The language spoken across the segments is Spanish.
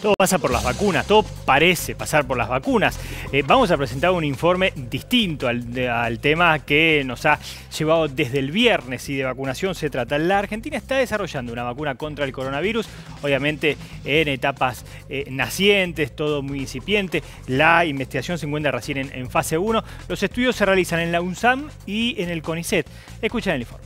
todo pasa por las vacunas, todo parece pasar por las vacunas. Eh, vamos a presentar un informe distinto al, tema que nos ha llevado desde el viernes y de vacunación se trata. La Argentina está desarrollando una vacuna contra el coronavirus, obviamente en etapas eh, nacientes, todo muy incipiente. La investigación se encuentra recién en, fase 1. Los estudios se realizan en la UNSAM y en el CONICET. Escuchen el informe.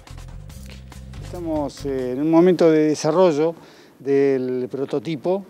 Estamos eh, en un momento de desarrollo del prototipo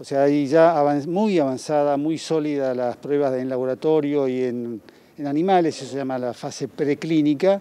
o sea, ahí ya muy avanzada, muy sólida las pruebas en laboratorio y en, animales, eso se llama la fase preclínica,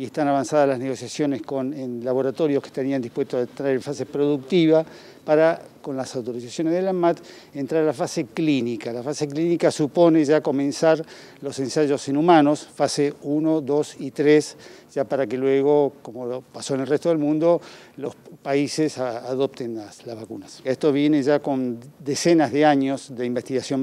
y están avanzadas las negociaciones con en laboratorios que estarían dispuestos a entrar en fase productiva para, con las autorizaciones de la ANMAT, entrar a la fase clínica. La fase clínica supone ya comenzar los ensayos en humanos, fase 1, 2 y 3, ya para que luego, como pasó en el resto del mundo, los países adopten las, vacunas. Esto viene ya con decenas de años de investigación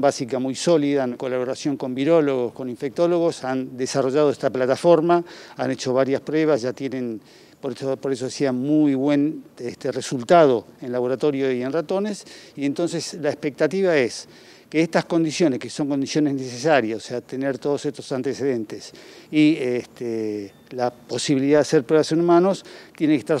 básica muy sólida, en colaboración con virólogos, con infectólogos, han desarrollado esta plataforma, han hecho varias pruebas, ya tienen por eso, por eso hacía muy buen este, resultado en laboratorio y en ratones, y entonces la expectativa es que estas condiciones, que son condiciones necesarias, o sea, tener todos estos antecedentes y este, la posibilidad de hacer pruebas en humanos, tiene que estar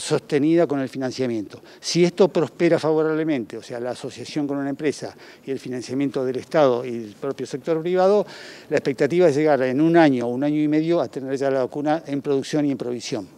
sostenida con el financiamiento. Si esto prospera favorablemente, o sea, la asociación con una empresa y el financiamiento del Estado y el propio sector privado, la expectativa es llegar en un año o un año y medio a tener ya la vacuna en producción y en provisión.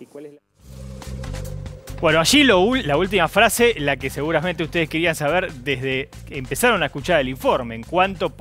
Bueno, allí la última frase, la que seguramente ustedes querían saber desde que empezaron a escuchar el informe, en cuánto,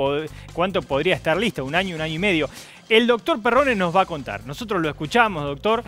cuánto podría estar lista, un año, un año y medio. El doctor Perrones nos va a contar. Nosotros lo escuchamos, doctor.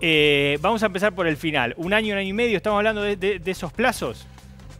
Eh, vamos a empezar por el final. Un año, un año y medio, estamos hablando de, esos plazos.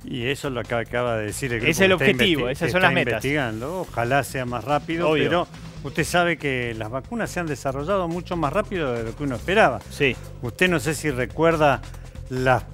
Y eso es lo que acaba de decir el grupo. Es el objetivo, esas son las metas. investigando. Ojalá sea más rápido, pero usted sabe que las vacunas se han desarrollado mucho más rápido de lo que uno esperaba. Sí. Usted no sé si recuerda las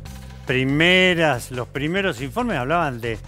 primeras, los primeros informes hablaban de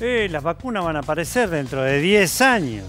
eh, las vacunas van a aparecer dentro de 10 años.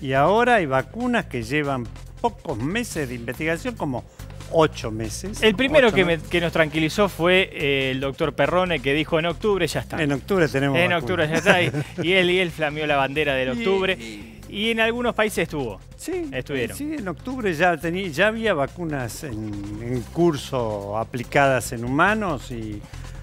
Y ahora hay vacunas que llevan pocos meses de investigación, como 8 meses. El primero que, nos tranquilizó fue eh, el doctor Perrone, que dijo en octubre ya está. En octubre tenemos. En octubre ya está. Y, él, y él flameó la bandera del octubre. Y, en algunos países estuvo. Sí, estuvieron. Sí, en octubre ya, tenía, ya había vacunas en, curso aplicadas en humanos y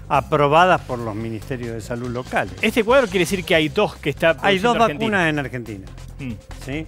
aprobadas por los ministerios de salud locales. Este cuadro quiere decir que hay dos que está Hay dos vacunas en Argentina. Mm. ¿sí?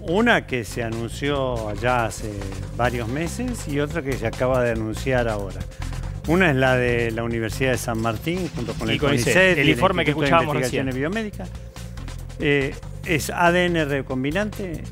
Una que se anunció allá hace varios meses y otra que se acaba de anunciar ahora. Una es la de la Universidad de San Martín junto con el CONICET, el, informe que escuchábamos recién. Biomédica. Eh, es ADN recombinante,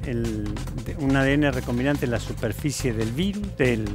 un ADN recombinante en la superficie del virus, del,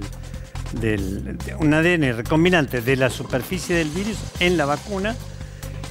un ADN recombinante de la superficie del virus en la vacuna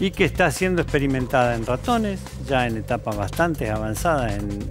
y que está siendo experimentada en ratones, ya en etapa bastante avanzada en,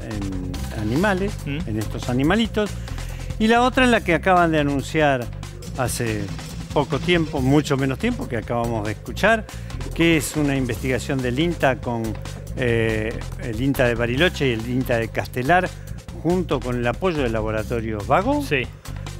animales, mm. en estos animalitos. Y la otra es la que acaban de anunciar hace poco tiempo, mucho menos tiempo, que acabamos de escuchar, que es una investigación del INTA con eh, el INTA de Bariloche y el INTA de Castelar, junto con el apoyo del laboratorio Vago,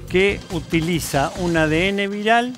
que utiliza un ADN viral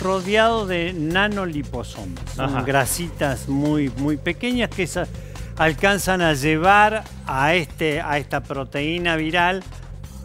rodeado de nanoliposomas. Son grasitas muy, muy pequeñas que alcanzan a llevar a, este, a esta proteína viral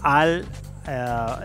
a eh,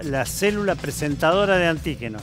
la célula presentadora de antígenos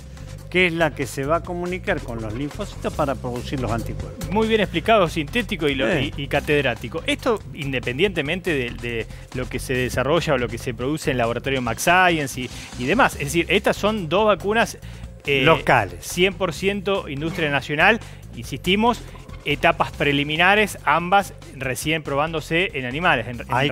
que es la que se va a comunicar con los linfocitos para producir los anticuerpos. Muy bien explicado, sintético y, catedrático. Esto independientemente de, lo que se desarrolla o lo que se produce en el laboratorio Max Science y, demás. Es decir, estas son dos vacunas eh, locales. 100% industria nacional, insistimos, etapas preliminares, ambas recién probándose en animales, en, Hay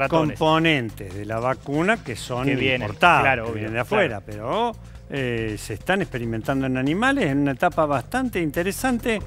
componentes de la vacuna que son que vienen, claro, vienen de afuera, pero eh, se están experimentando en animales en una etapa bastante interesante.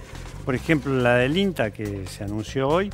Por ejemplo, la del INTA que se anunció hoy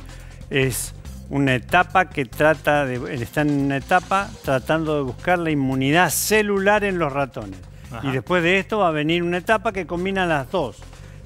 es una etapa que trata de, están en una etapa tratando de buscar la inmunidad celular en los ratones. Y después de esto va a venir una etapa que combina las dos,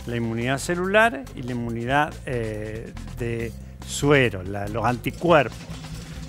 la inmunidad celular y la inmunidad eh, de suero, los anticuerpos.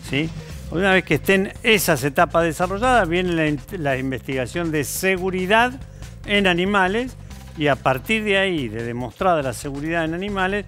¿sí? Una vez que estén esas etapas desarrolladas, viene la, investigación de seguridad en animales y a partir de ahí, de demostrada la seguridad en animales,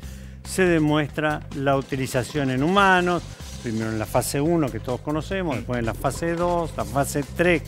se demuestra la utilización en humanos, primero en la fase 1 que todos conocemos, después en la fase 2, la fase 3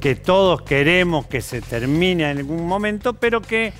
que todos queremos que se termine en algún momento, pero que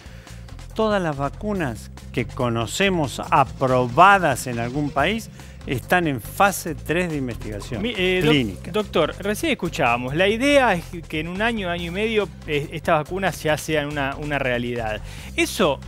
todas las vacunas que conocemos aprobadas en algún país están en fase 3 de investigación eh, clínica. doctor, recién escuchábamos, la idea es que en un año, año y medio, eh, estas vacunas ya sean una, una realidad. Eso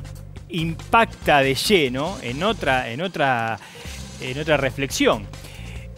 impacta de lleno en otra, en otra, en otra reflexión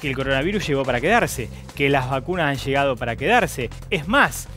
que el coronavirus llegó para quedarse, que las vacunas han llegado para quedarse. Es más,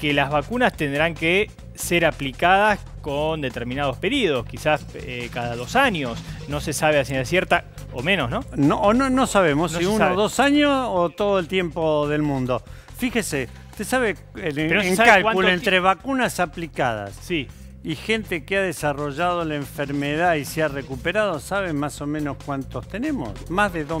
que las vacunas tendrán que ser aplicadas con determinados periodos, quizás eh, cada dos años, no se sabe a ciencia cierta, o menos, ¿no? No, o no, no sabemos si uno o dos años o todo el tiempo del mundo. Fíjese, usted sabe, en, cálculo entre vacunas aplicadas sí. y gente que ha desarrollado la enfermedad y se ha recuperado, ¿saben más o menos cuántos tenemos? Más de dos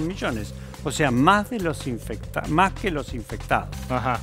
millones. O sea, más, de los infectados, más que los infectados. Ajá.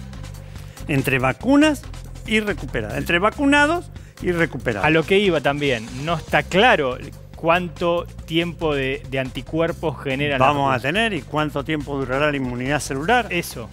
Entre vacunas y recuperados. Entre vacunados y recuperados. A lo que iba también, no está claro cuánto tiempo de, anticuerpos generan. Vamos a tener y cuánto tiempo durará la inmunidad celular. Eso.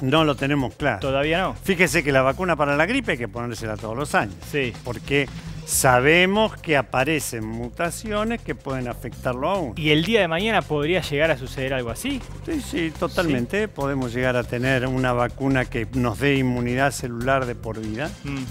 No lo tenemos claro. Todavía no. Fíjese que la vacuna para la gripe hay que ponérsela todos los años. Sí. Porque sabemos que aparecen mutaciones que pueden afectarlo aún. ¿Y el día de mañana podría llegar a suceder algo así? Sí, sí, totalmente. Podemos llegar a tener una vacuna que nos dé inmunidad celular de por vida. Mm.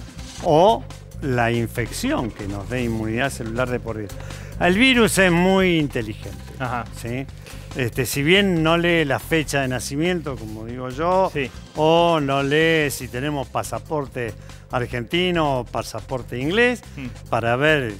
O la infección que nos dé inmunidad celular de por vida. El virus es muy inteligente. Ajá. ¿sí? Este, si bien no lee la fecha de nacimiento, como digo yo, o no lee si tenemos pasaporte argentino o pasaporte inglés, mm. para ver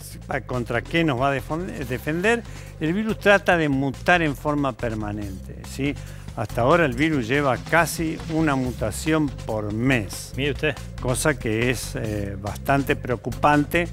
contra qué nos va a defender, el virus trata de mutar en forma permanente. ¿sí? Hasta ahora el virus lleva casi una mutación por mes. Mire usted. Cosa que es eh, bastante preocupante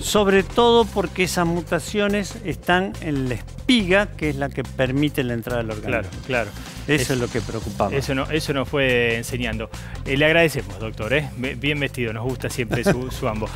sobre todo porque esas mutaciones están en la espiga, que es la que permite la entrada del organismo. Claro, claro. Eso es, lo que preocupaba. Eso, no, eso nos fue enseñando. Eh, le agradecemos, doctor, ¿eh? bien vestido, nos gusta siempre su, su ambo.